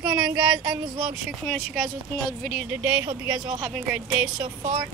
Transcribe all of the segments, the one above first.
is going on guys? I'm this vlog here coming at you guys with another video today. Hope you guys are all having a great day so far.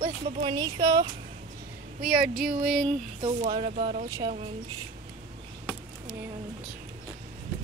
With my boy Nico, we are doing the water bottle challenge. And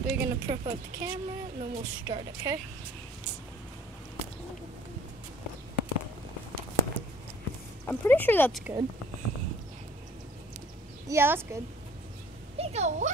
we're gonna prep up the camera and then we'll start, okay? I'm pretty sure that's good. Yeah, that's good. Nico,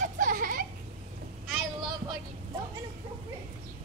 heck? I love hugging. No inappropriate.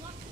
lot to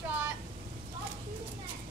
shot. Stop shooting that.